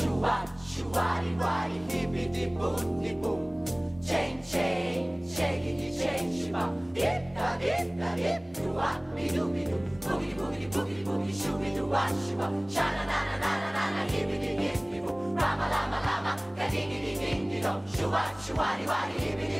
Shua, di, wari, hibbidi, di, boom. Chain, chain, shaggy, chain, shiba. Dip, da, dip, da, dip, do, wa, be, do, be, do. Boogity, boogity, boogity, boogity, shooby, do, wa, shiba. Sha, na, na, na, na, na, na, na, di, hibbidi, boom. Rama, lama, lama, ka, ding, di, ding, di, dong. Shua, shuari, wari, di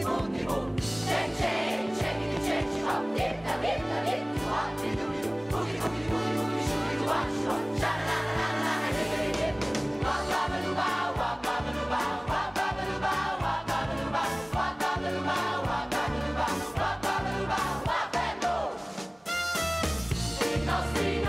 I'll see.